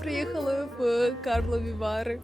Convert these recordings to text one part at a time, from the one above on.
приїхали в Карлові Вари.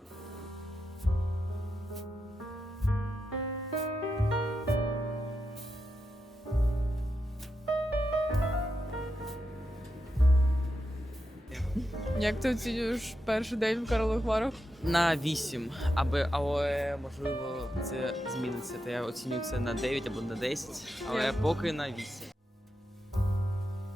Як ти оцінюєш перший день в Карлових Варах? На 8, аби, але можливо це зміниться. То я оціню це на 9 або на 10, але поки на 8.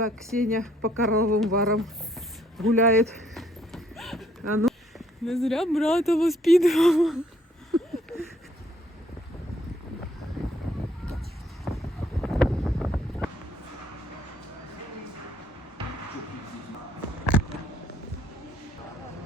так Ксения по Карловым варам гуляет. А ну, Не зря брата воспитувала.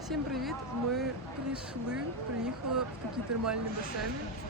Всім привіт! Ми прийшли, приїхали в такі термальні басейни.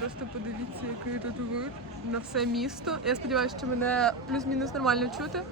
Просто подивіться, який тут вид на все місто. Я сподіваюся, що мене плюс-мінус нормально чути.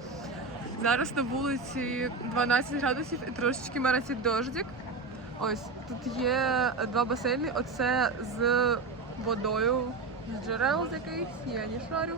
Зараз на вулиці 12 градусів і трошечки меретить дождик. Ось тут є два басейни. Оце з водою з джерел з якихось, я не шарю.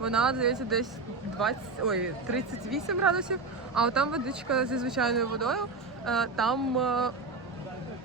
Вона здається десь 20, ой, 38 градусів, а там водичка зі звичайною водою. е, Там е,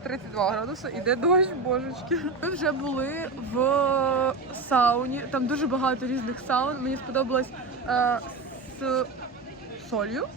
32 градуси, іде дощ, божечки. Ми вже були в сауні. Там дуже багато різних саун. Мені сподобалось е, з солью.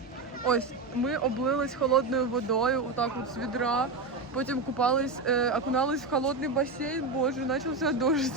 Ось ми облились холодною водою, отак от з відра. Потім купались, е, окунались в холодний басейн. Боже, почався дощ.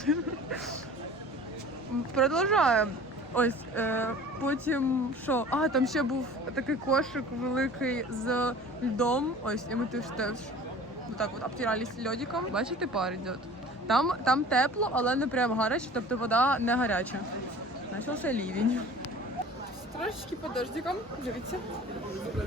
Продовжаємо. Ось е, потім що? А, там ще був такий кошик великий з льдом. Ось, і ми теж теж отак от обтирались льодиком. Бачите, пар йде. Там, там тепло, але не прям гаряче, тобто вода не гаряча. Начався лівень. Трошечки по дождикам, дивіться.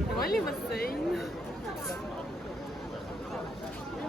Нормальний басейн.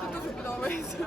Тут дуже подобається.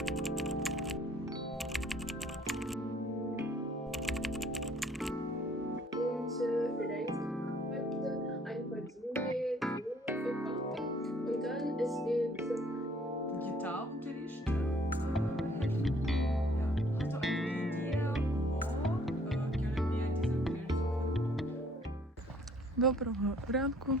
Доброго ранку.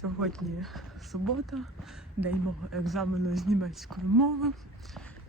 Сьогодні субота, день мого екзамену з німецької мови.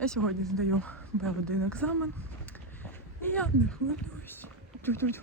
Я сьогодні здаю Б1 екзамен. І я не хвилююсь. Тю-тю-тю.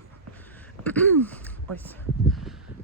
Ось.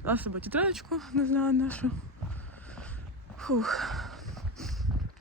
Дала собі тетрадочку, не знаю нашу. Фух.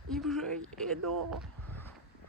І вже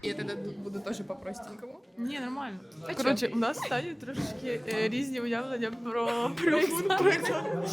їду. Я тогда буду тоже по-простенькому. Ні, нормально. А Коротше, у нас стані трошки е, різні уявлення про, про екзамен.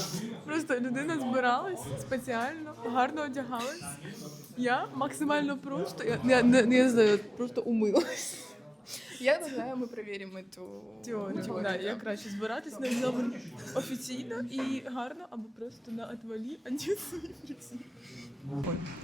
Просто людина збиралась спеціально, гарно одягалась. Я максимально просто, я, я, не, не знаю, просто умилась. Я не знаю, мы проверим эту Теорію. теорию, Да, да. я краще збиратись на екзамен офіційно і гарно, або просто на отвалі, а не свої прицілі.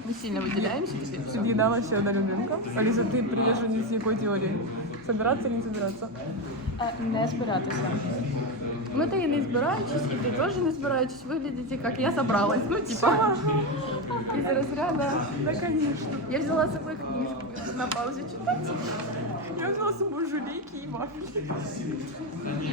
Мы сильно выделяемся теперь. Під'їдала ще одна людинка. Аліса, ти приверженість якої теорії? Собиратися чи не собиратися? не збиратися. Ну, та і не збираючись, і ти теж не збираючись, виглядите, як я собралась. Ну, типа, из разряда. Да, конечно. Я взяла з собою книжку на паузі читати. Я взяла з собою жулейки і вафлі.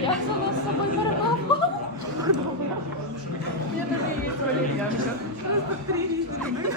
Я взяла з собою перепавку. Я тобі є валер'янка. Просто три різні людини,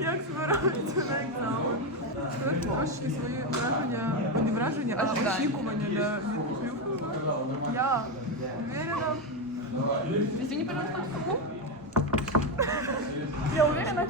як збираються на екзамен. сказати трошки свої враження, не враження, а очікування да, від Я уверена, Извини, пожалуйста, кому? Я уверена,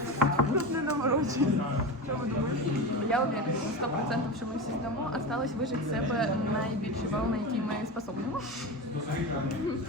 тут не наворочені. Що ви думаєте? Я уверена, на 100%, що ми всі здамо. Осталось вижити з себе найбільше бал, на який ми способны.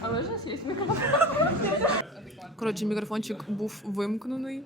Але ж є мікрофон. Коротше, мікрофончик був вимкнений,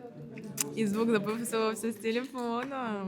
і звук записувався з телефона.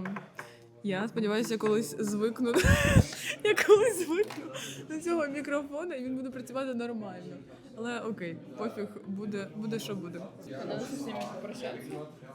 Я сподіваюся, я колись звикну. я колись звикну до цього мікрофона, і він буде працювати нормально. Але окей, пофіг, буде, буде що буде. Надо з попрощатися.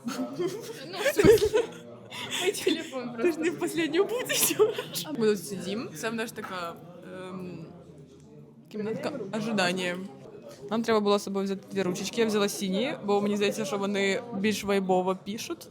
Ну, в смысле, мой телефон Ти ж просто. не в останню будеш. Ми тут сидимо. Це в нас така ем, кімнатка ожидання. Нам треба було з собою взяти дві ручечки. Я взяла сині, бо мені здається, що вони більш вайбово пишуть.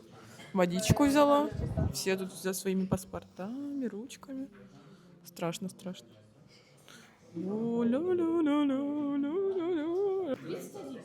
Водичку взяла. Всі тут за своїми паспортами, ручками. Страшно, страшно.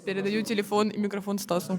Передаю телефон и микрофон Стасу.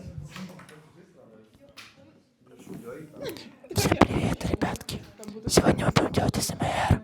Привет, ребятки. Сегодня мы будем делать СМР.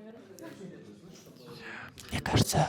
Мне кажется...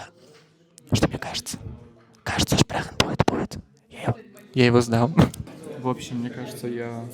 Что мне кажется? Кажется, Шпрехен будет, будет. Я его, я его сдам. В общем, мне кажется, я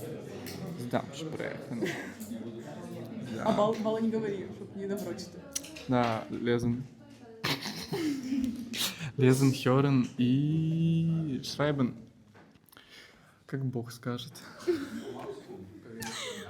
сдам Шпрехен. А бал, бал не говори, чтобы не наврочить. Да, Лезен. Лезен, Хёрен и Шрайбен. Как бог скажет.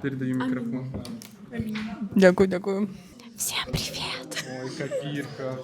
Передаю микрофон. Дякую, дякую. Всем привет. Ой, копирка.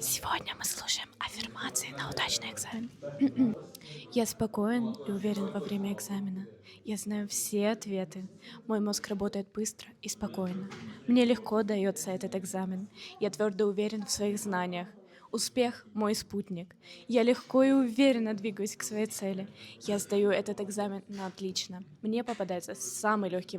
Сегодня мы слушаем аффирмации на удачный экзамен. Я спокоен и уверен во время экзамена. Я знаю все ответы. Мой мозг работает быстро и спокойно. Мне легко дается этот экзамен. Я твердо уверен в своих знаниях. Успех – мой спутник. Я легко и уверенно двигаюсь к своей цели. Я сдаю этот экзамен на отлично. Мне попадается самый легкий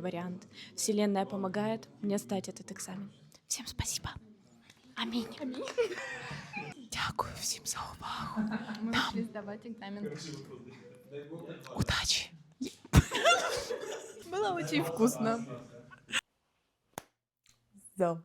вариант. Вселенная помогает мне сдать этот экзамен. Всем спасибо. Аминь. Дякую всім за увагу. Ми вийшли здавати екзамен. Удачі! Было очень вкусно. So,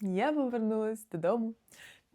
я повернулась додому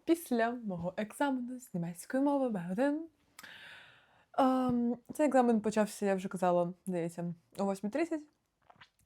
після мого екзамену з німецької мови Б1. Ем, цей екзамен почався, я вже казала, здається, о 8.30.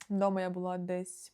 Вдома я була десь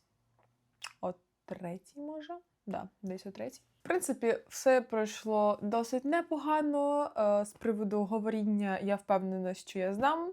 о третій, може. Да, десь о третій. В принципі, все пройшло досить непогано. Е, з приводу говоріння я впевнена, що я знам.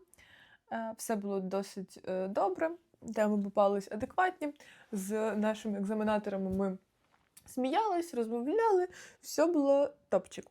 Е, Все було досить е, добре. Теми попались адекватні. З нашими екзаменаторами ми сміялись, розмовляли, все було топчик.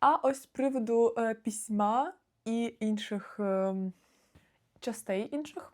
А ось з приводу е, письма і інших е, частей інших,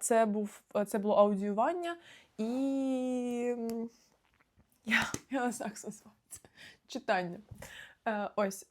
це, був, це було аудіювання і. Я, я ось так назвала це читання. Е, ось.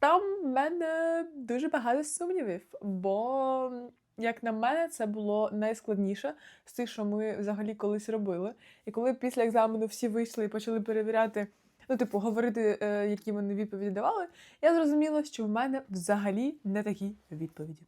Там в мене дуже багато сумнівів, бо, як на мене, це було найскладніше з тих, що ми взагалі колись робили. І коли після екзамену всі вийшли і почали перевіряти, ну, типу, говорити, е, які вони відповіді давали, я зрозуміла, що в мене взагалі не такі відповіді.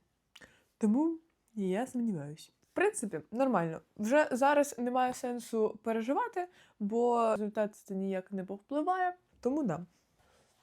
Тому я сумніваюся. В принципі, нормально. Вже зараз немає сенсу переживати, бо результат це ніяк не повпливає. Тому да.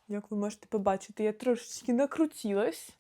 Як ви можете побачити, я трошечки накрутілась.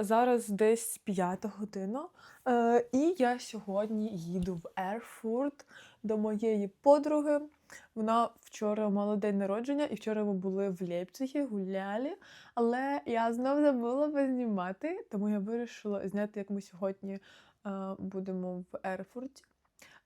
Зараз десь п'ята година. Е, І я сьогодні їду в Ерфурт до моєї подруги. Вона вчора мала день народження, і вчора ми були в Лейпцигі, гуляли. Але я знов забула познімати, тому я вирішила зняти, як ми сьогодні е, будемо в Ерфурті.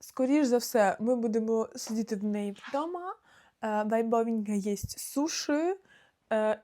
Скоріш за все, ми будемо сидіти в неї вдома. Е, Вайбовенька є суші е,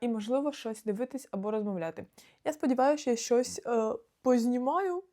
і, можливо, щось дивитись або розмовляти. Я сподіваюся, що я щось е, познімаю,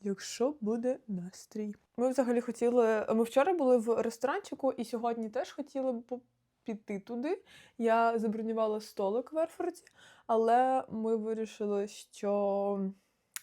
якщо буде настрій. Ми взагалі хотіли. Ми вчора були в ресторанчику, і сьогодні теж хотіли б піти туди. Я забронювала столик в Ерфорті, але ми вирішили, що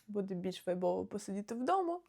буде більш вайбово посидіти вдома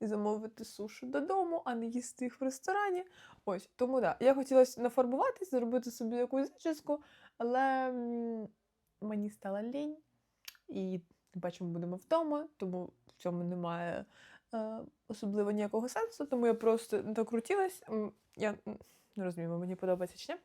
і замовити сушу додому, а не їсти їх в ресторані. Ось тому да. Я хотіла нафарбуватись, зробити собі якусь зачіску, але мені стала лінь. І бачимо, будемо вдома, тому в цьому немає е, особливо ніякого сенсу, тому я просто так крутилась. М, Я не розумію, мені подобається чи ні,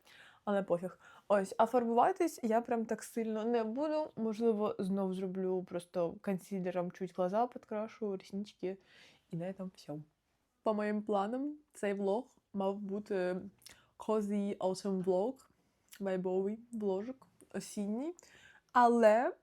але пофіг. Ось, а фарбуватись я прям так сильно не буду. Можливо, знов зроблю просто консилером чуть глаза підкрашу, реснички, і на этом все. По моїм планам, цей влог мав бути cozy autumn vlog, вайбовий вложик, осінній. Але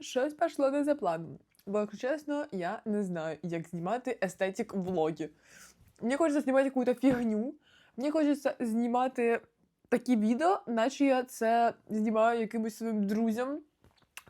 щось пішло не за планом. Бо, якщо чесно, я не знаю, як знімати естетик влоги. Мені хочеться знімати якусь фігню. Мені хочеться знімати такі відео, наче я це знімаю якимось своїм друзям.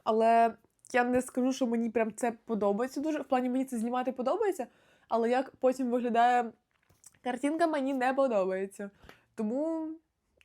Але я не скажу, що мені прям це подобається дуже. В плані мені це знімати подобається, але як потім виглядає картинка, мені не подобається. Тому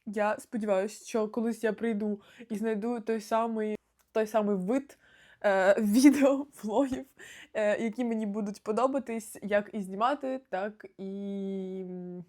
я сподіваюся, що колись я прийду і знайду той самий, той самий вид е, відео, влогів, е, які мені будуть подобатись, як і знімати, так і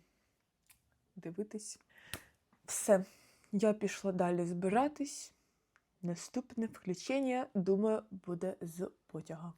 дивитись. Все, я пішла далі збиратись. Наступне включення, думаю, буде з потяга.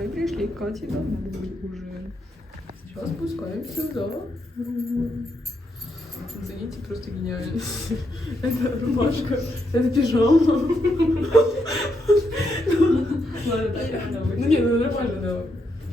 Мы пришли к Кате домой уже. Сейчас спускаемся сюда. Зацените просто гениальность. Это рубашка, это пижама. Ладно, так, Ну не, ну нормально,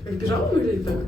да. Пижама выглядит так?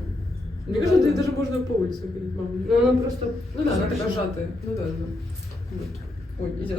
Мне кажется, ей даже можно по улице ходить, мама. Ну она просто, ну да, она такая сжатая. Ну да, да. Ой, нельзя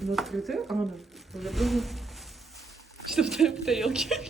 Ну, открытые? А, да. Я думаю, что в твоей тарелке.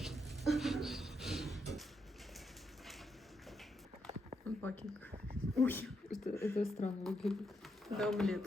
Анпакинг. Ой, это, это странно выглядит. Да, омлет.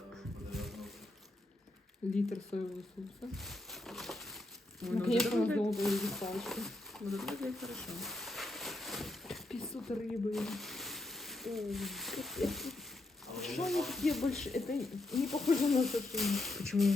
Литр соевого соуса. Ой, ну, это можно выглядит- было увидеть палочку. вот это выглядит хорошо. 500 рыбы. Ой, капец. Что они такие больше? Это не похоже на сатин. Почему?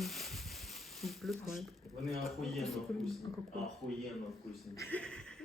Ну, Плюс лайк. Вони охуєнно вкусні. А какой? Охуєнно вкусні.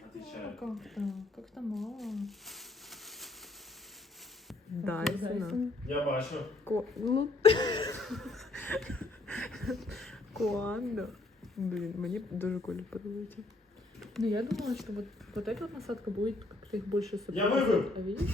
Отвечаю. Как то Как-то мало. Дайсон. Я бачу. Ко... Ну... Коанда. Блін, мені дуже колір подобається. Ну, я думала, что вот, вот эта вот насадка будет как-то их больше Я соприкасать. вывел. А видишь,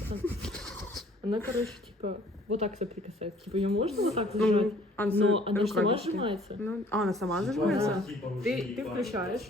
она, она, короче, типа, вот так соприкасается. Типа, ее можно вот так Ну, зажать, а це но она же сама рукавички. сжимается. Ну, а, вона сама Да. зажимається? Ты, ты включаешь,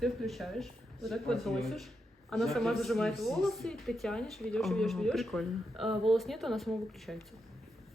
ты включаешь, вот так вот Спасибо. носишь, она Я сама пиздец, зажимает пиздец. волосы, ты тянешь, ведешь, ведешь, Ага, ведешь. Прикольно. А, волос нет, она сама выключается.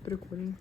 Прикольно.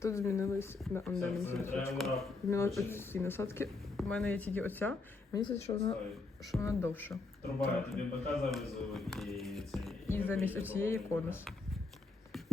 Тут змінились на Це андальному треба Змінились ці насадки. У мене є тільки оця. Мені здається, що вона, що вона довша. Труба, я тобі БК завезу і цей. І замість оцієї конус.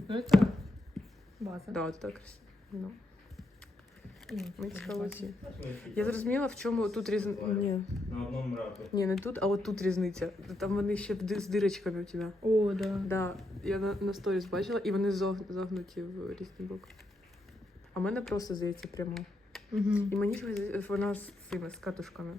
Ну, это база. Да, от так красиво. Ну. Мені цікаво ці. Я зрозуміла, в чому тут різниця. Ні. На одному рапі. Ні, не тут, а от тут різниця. Там вони ще ди- з дирочками у тебе. О, да. Да, я на, на сторіс бачила, і вони зог, загнуті в різні боки. А в мене просто здається прямо. Мгм. І мені чогось вона з цими з катушками.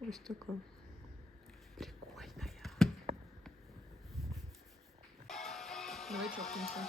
Ось така. Прикольна. Давай чокнемся.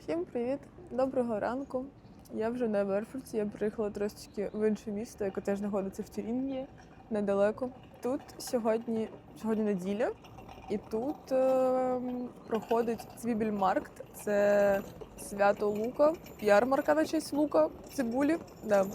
Всім привіт! Доброго ранку. Я вже на Верфурці. Я приїхала трошечки в інше місто, яке теж знаходиться в Тюрінгії, недалеко. Тут сьогодні, сьогодні неділя, І тут е, проходить Цвібельмаркт, це свято лука, ярмарка на честь лука, цибулі. Да.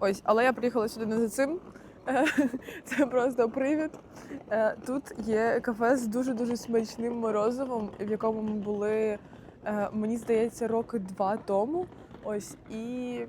Ось, але я приїхала сюди не за цим. Це просто привід. Е, Тут є кафе з дуже-дуже смачним морозивом, в якому ми були, е, мені здається, роки два тому. Ось і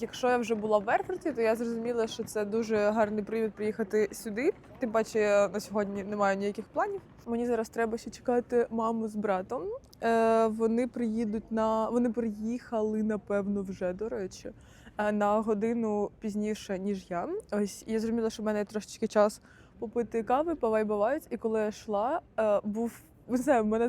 якщо я вже була в Верфорті, то я зрозуміла, що це дуже гарний привід приїхати сюди. Тим паче я на сьогодні не маю ніяких планів. Мені зараз треба ще чекати маму з братом. Е, Вони приїдуть на вони приїхали, напевно, вже до речі, е, на годину пізніше, ніж я. Ось я зрозуміла, що в мене трошечки час попити кави, повайбувати. І коли я йшла, е, був не знаю, в мене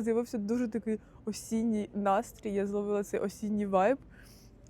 з'явився дуже такий осінній настрій. Я зловила цей осінній вайб.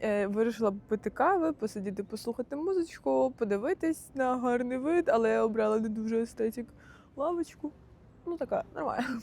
Е, Вирішила попити кави, посидіти, послухати музичку, подивитись на гарний вид, але я обрала не дуже естетик лавочку. Ну, така нормальна.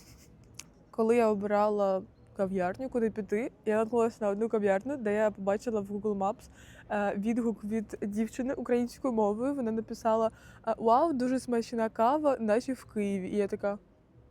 Коли я обирала кав'ярню, куди піти, я наткнулася на одну кав'ярню, де я побачила в Google Maps е, відгук від дівчини українською мовою. Вона написала: е, Вау, дуже смачна кава, наче в Києві. І я така.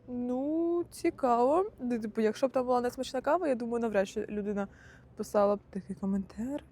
Ну, цікаво. Ну, Типу, якщо б там була не смачна кава, я думаю, навряд чи людина писала такий коментар.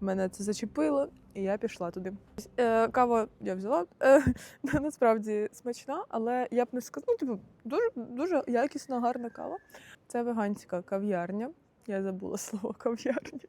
Мене це зачепило, і я пішла туди. Е, кава я взяла. Е, насправді смачна, але я б не сказала. Ну, типу, дуже, дуже якісна, гарна кава. Це веганська кав'ярня. Я забула слово кав'ярня.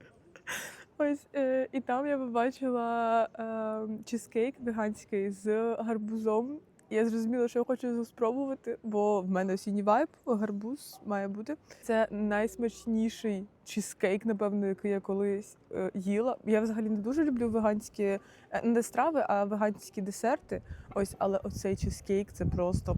Ось е, і там я побачила е, чизкейк веганський з гарбузом. Я зрозуміла, що я хочу спробувати, бо в мене осінній вайб, гарбуз має бути. Це найсмачніший чизкейк, напевно, який я колись е, їла. Я взагалі не дуже люблю веганські е, не страви, а веганські десерти. Ось, але оцей чизкейк це просто.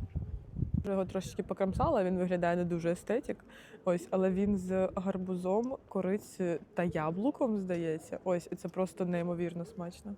Його трошечки покрамсала, він виглядає не дуже естетик. Ось, але він з гарбузом, корицею та яблуком, здається. Ось, і це просто неймовірно смачно.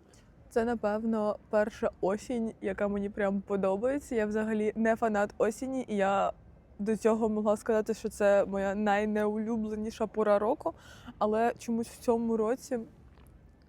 Це, напевно, перша осінь, яка мені прям подобається. Я взагалі не фанат осені, і я до цього могла сказати, що це моя найнеулюбленіша пора року. Але чомусь в цьому році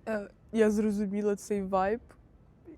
е, я зрозуміла цей вайб,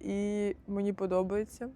і мені подобається.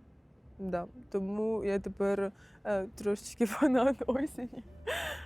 Да. Тому я тепер е, трошечки фанат осені.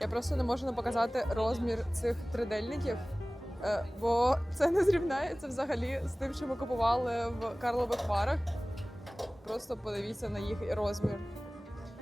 Я просто не можу показати розмір цих тридельників. Е, бо це не зрівняється взагалі з тим, що ми купували в Карлових Варах. Просто подивіться на їх розмір.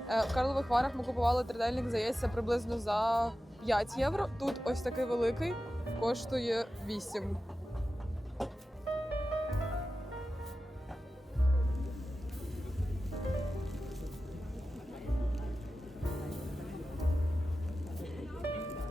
Е, В Карлових Варах ми купували тридельник, здається, приблизно за 5 євро. Тут ось такий великий коштує 8.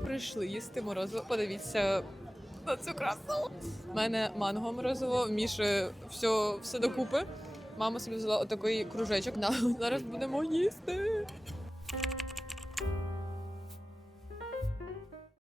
Прийшли їсти морозиво. Подивіться на цю красу. У мене манго морозиво, міше все, все докупи. Мама собі взяла отакий кружечок. На, зараз будемо їсти.